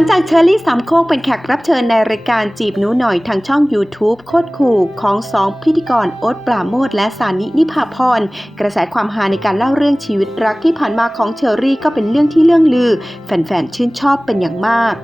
ลังจากเชอรี่สามโคกเป็นแขกรับเชิญในรายการจีบหนูหน่อยทางช่อง YouTube โคตรคูลของสองพิธีกรโอ๊ตปราโมทและสานินิพาพร กระแสความฮาในการเล่าเรื่องชีวิตรักที่ผ่านมาของเชอรี่ก็เป็นเรื่องที่เรื่องลือ แฟนๆ ชื่นชอบเป็นอย่างมาก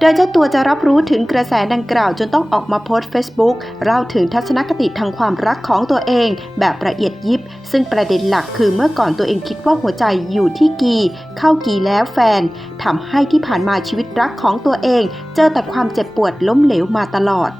โดยเจ้าตัวจะรับรู้ถึงกระแสดังกล่าวจนต้องออกมาโพสต์ Facebook เล่าถึงทัศนคติทางความรักของตัวเอง แบบละเอียดยิบ ซึ่งประเด็นหลักคือเมื่อก่อนตัวเองคิดว่าหัวใจอยู่ที่กี เข้ากีแล้วแฟนทำให้ที่ผ่านมาชีวิตรักของตัวเอง เจอแต่ความเจ็บปวดล้มเหลวมาตลอด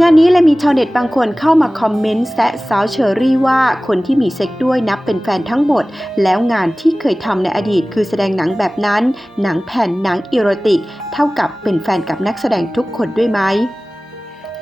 งานนี้เลยมีชาวเน็ตบางคนเข้ามาคอมเมนต์แซะสาวเชอรี่ว่าคนที่มีเซ็กด้วยนับเป็นแฟนทั้งหมด แล้วงานที่เคยทำในอดีตคือแสดงหนังแบบนั้น หนังแผ่นหนังอีโรติก เท่ากับเป็นแฟนกับนักแสดงทุกคนด้วยไหม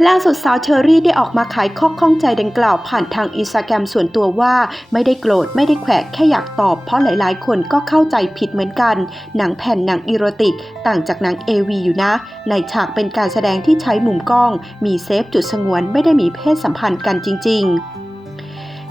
ล่าสุดสาวเชอรี่ได้ออกมาขายข้อข้องใจดังกล่าวผ่านทางอินสตาแกรมส่วนตัวว่า ไม่ได้โกรธไม่ได้แขวะแค่อยากตอบเพราะหลายๆ คนก็เข้าใจผิดเหมือนกัน หนังแผ่นหนังอีโรติก ต่างจากหนัง AV อยู่นะ ในฉากเป็นการแสดงที่ใช้มุมกล้อง มีเซฟจุดสงวนไม่ได้มีเพศสัมพันธ์กันจริง ๆ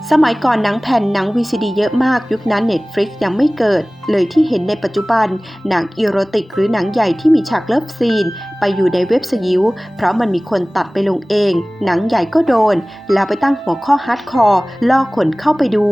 สมัยก่อนหนังแผ่นหนัง VCD เยอะมากยุคนั้น Netflix ยังไม่เกิด เลยที่เห็นในปัจจุบัน หนังอีโรติก หรือหนังใหญ่ที่มีฉากเลิฟซีน ไปอยู่ในเว็บสยิว เพราะมันมีคนตัดไปลงเอง หนังใหญ่ก็โดน แล้วไปตั้งหัวข้อฮาร์ดคอร์ล่อคนเข้าไปดู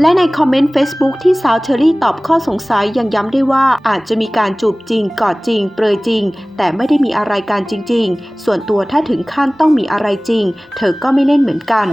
และในคอมเมนต์ Facebook ที่สาวเชอรี่ตอบข้อสงสัยยังย้ำได้ว่าอาจจะมีการจูบจริงกอดจริง เปรยจริง แต่ไม่ได้มีอะไรการจริง ๆ ส่วนตัวถ้าถึงขั้นต้องมีอะไรจริง เธอก็ไม่เล่นเหมือนกัน